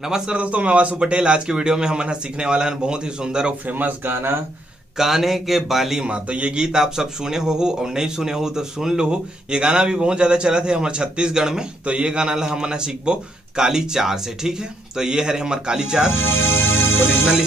नमस्कार दोस्तों, मैं वासु पटेल। आज के वीडियो में हम है सीखने वाला है बहुत ही सुंदर और फ़ेमस गाना, काने के बाली माँ। तो ये गीत आप सब सुने हो और नहीं सुने हो तो सुन लो। ये गाना भी बहुत ज़्यादा चला थे हमारे छत्तीसगढ़ में। तो ये गाना ला हम सीखबो काली चार से, ठीक है? तो ये है हमारे काली चार। ओरिजिनल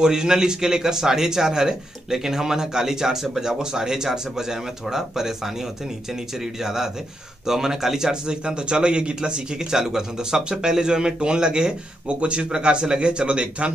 ओरिजिनल इसके लेकर साढ़े चार है लेकिन हम मन काली चार से बजाबो साढ़े चार से बजाए में थोड़ा परेशानी होते नीचे नीचे रीड ज़्यादा आते तो हम काली चार से सीखते हैं तो चलो ये गीतला सीखे के चालू करते हैं। तो सबसे पहले जो हमें टोन लगे है, वो कुछ इस प्रकार से लगे है, चलो देखते हैं।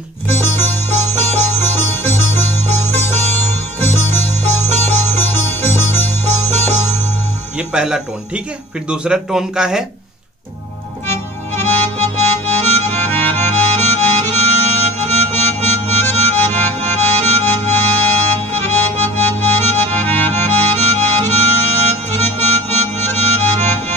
ये पहला टोन, ठीक है? फिर दूसरा टोन का है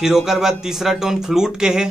फिर ओकर बाद तीसरा टोन फ्लूट के है।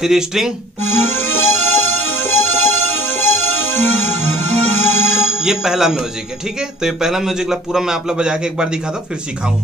फिर स्ट्रिंग। ये पहला म्यूज़िक है, ठीक है? तो ये पहला म्यूज़िक ला पूरा मैं आप लोग बजा के एक बार दिखा दो, फिर सिखाऊं।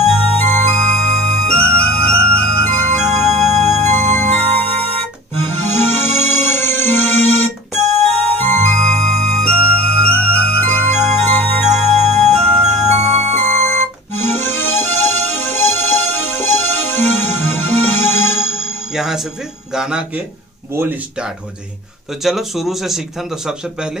यहाँ से फिर गाना के बोल स्टार्ट हो जाए तो चलो, शुरू से सीखथन तो सबसे पहले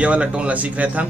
ये वाला टोन ला सीख रहे थे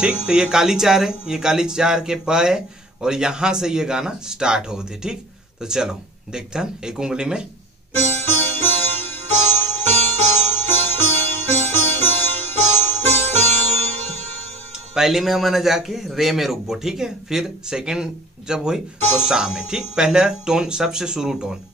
ठीक तो ये काली चार है, ये काली चार के प है, और यहाँ से ये गाना स्टार्ट होते ठीक? तो चलो देखते हैं एक उंगली में। पहली में हमने जाके रे में रुकबो, ठीक है? फिर सेकंड जब हुई तो सा में, ठीक? पहला टोन सबसे शुरू टोन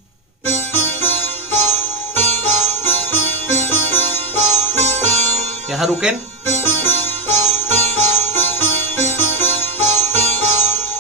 यहाँ रुके।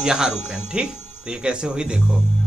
यहाँ रुके, ठीक? तो ये कैसे हुई, देखो।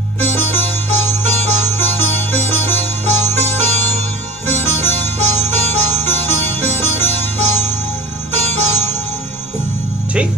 ठीक?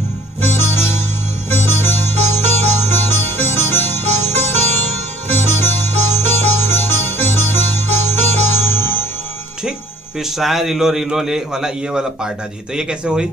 ठीक, फिर शायर रिलो रिलो ले वाला, ये वाला पार्ट आ जी। तो ये कैसे हुई?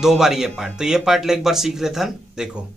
दो बार ये पार्ट। तो ये पार्ट एक बार सीख लेते हैं देखो।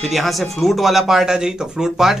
फिर यहाँ से फ्लूट वाला पार्ट आ जाए तो फ्लूट पार्ट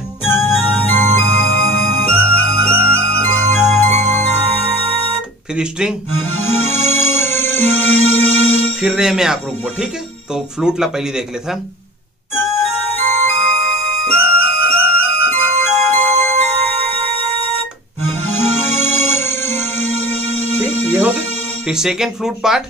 फिर स्ट्रिंग फिर रे में आप रुकबो ठीक है? तो फ्लूट ला पहली देख लेते हैं। ठीक, ये हो गया। फिर सेकेंड फ्लूट पार्ट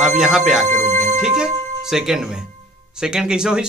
अब यहाँ पे आके रुक गए, ठीक है? सेकेंड में। सेकेंड कैसे हुई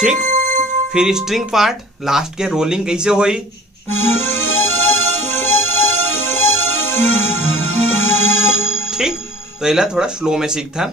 ठीक? फिर स्ट्रिंग पार्ट लास्ट के रोलिंग कैसे हुई? ठीक? तो इला थोड़ा स्लो में सीखता।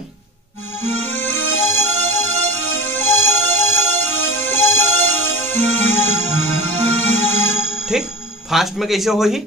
ठीक? फास्ट में कैसे हो ही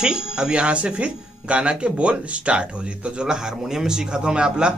ठीक? अब यहाँ से फिर गाना के बोल स्टार्ट हो जाए। तो जो हारमोनियम में सीखा था मैं आपला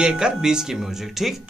ये कर बीच की म्यूज़िक ठीक?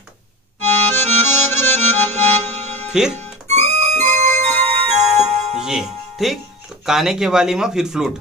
फिर? ये, ठीक? तो काने के वाली में फिर फ्लूट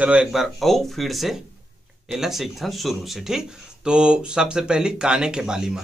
चलो एक बार औ, फिर से। एला सीखथन शुरू से, ठीक? तो सबसे पहली काने के बाली में।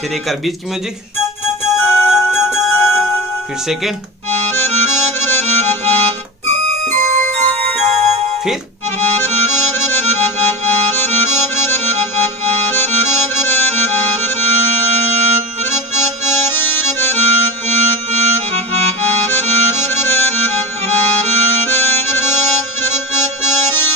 फिर एक बीच की म्यूज़िक। फिर सेकेंड। फिर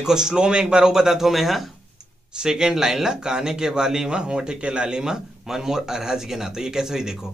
देखो स्लो में एक बार वो बता दो मैं हाँ। सेकेंड लाइन ला कहने के वाली माँ, होठे के लाली माँ मन मोर अरहज गिना तो ये कैसे हुई, देखो।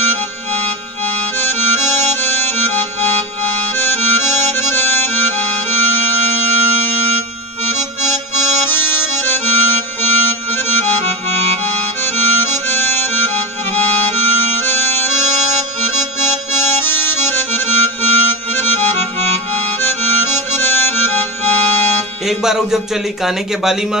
एक बार जब चली काने के बाली में।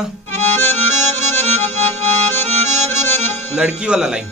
लड़की वाला लाइन।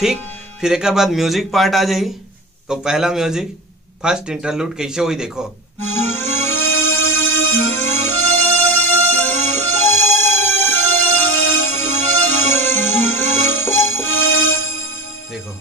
ठीक, फिर एक बाद म्यूज़िक पार्ट आ जाई तो पहला म्यूज़िक फ़र्स्ट इंटरलूड कैसे हुई देखो। देखो।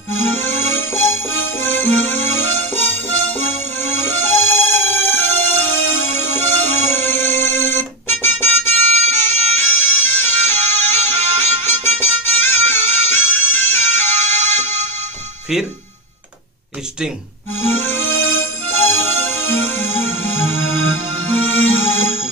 फिर स्ट्रिंग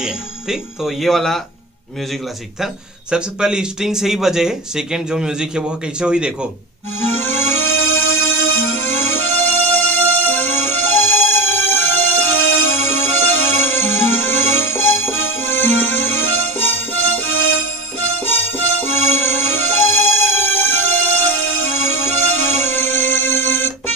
ये ठीक तो ये वाला म्यूज़िक ला सीखता सबसे पहले स्ट्रिंग से ही बजे है सेकेंड जो म्यूज़िक है वो कैसे हुई देखो।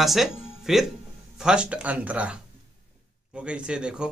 यहाँ से फिर फ़र्स्ट अंतरा। हो गई इसे देखो।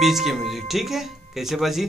बीच की म्यूज़िक, ठीक है? कैसे बाजी?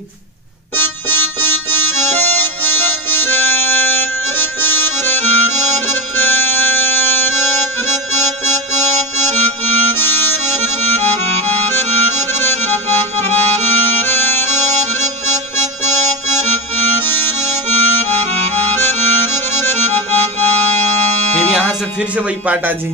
फिर यहाँ से फिर से वही पार्ट आ जी।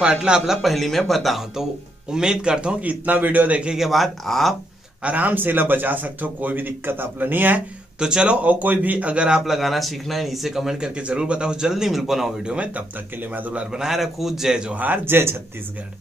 पाटला आपला पहली में बताओ तो उम्मीद करता हूँ कि इतना वीडियो देखे के बाद आप आराम से ला बचा सकते हो, कोई भी दिक्कत आप नहीं आए। तो चलो, और कोई भी अगर आप लगाना सीखना है, नीचे कमेंट करके ज़रूर बताओ। जल्दी मिल पाना वीडियो में, तब तक के लिए मैं दुलार बनाए रखू। जय जोहार, जय छत्तीसगढ़।